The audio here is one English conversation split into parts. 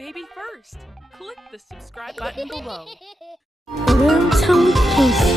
baby first. Click the subscribe button below. Little Town Casey.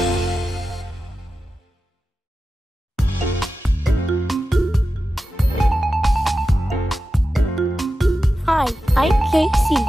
Hi, I'm Casey.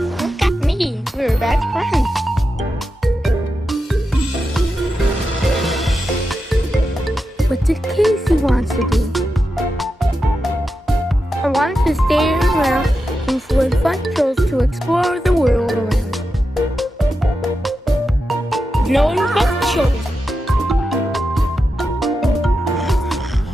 Look at me, we're best friends. What does Casey want to do? I want to stay around and for fun shows to explore the world around. No instructions.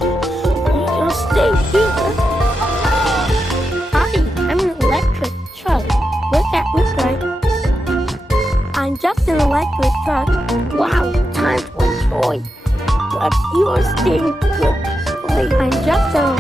You'll stay here. Hi, I'm an electric truck. Look at me right. I'm just an electric truck. Wow, time to enjoy. But you're staying put. I'm just an.